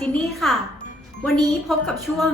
จินนี่ค่ะ วันนี้พบกับช่วง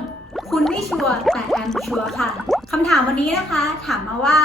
คุณไม่ชัวร์แต่แอมชัวร์ค่ะคำถามวันนี้นะคะ ถามมาว่า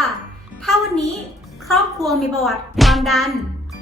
ถ้าวันนี้ครอบครัวมีประวัติความดัน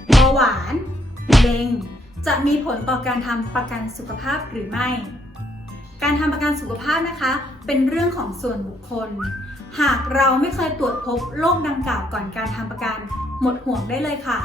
เบาหวานเร็งจะมีผลต่อการทำประกันสุขภาพหรือไม่ การทำประกันสุขภาพนะคะ เป็นเรื่องของส่วนบุคคล หากเราไม่เคยตรวจพบโรคดังกล่าวก่อนการทำประกัน หมดห่วงได้เลยค่ะ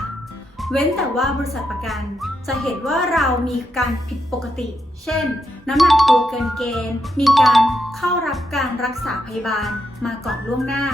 เว้นแต่ว่าบริษัทประกัน จะเห็นว่าเรามีการผิดปกติ เช่น น้ำหนักตัวเกินเกณฑ์ มีการเข้ารับการรักษาพยาบาลมาก่อนล่วงหน้า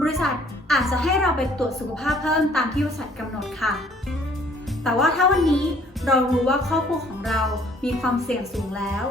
บริษัทอาจจะให้เราไปตรวจสุขภาพเพิ่มตามที่บริษัทกำหนดค่ะ แต่ว่าถ้าวันนี้เรารู้ว่าครอบครัวของเรามีความเสี่ยงสูงแล้ว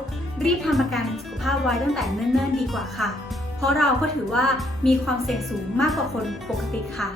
รีบทำประกันสุขภาพไว้ตั้งแต่เนิ่นๆดีกว่าค่ะ เพราะเราก็ถือว่ามีความเสี่ยงสูงมากกว่าคนปกติค่ะ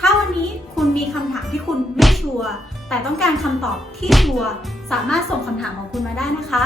ถ้าวันนี้คุณ มีคำถามที่คุณไม่ชัวร์แต่ต้องการคำตอบที่ชัวร์สามารถส่งคำถามของคุณมาได้นะคะ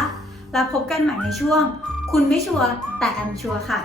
แล้วพบกันใหม่ในช่วง คุณไม่ชัวร์แต่แอมชัวร์ค่ะ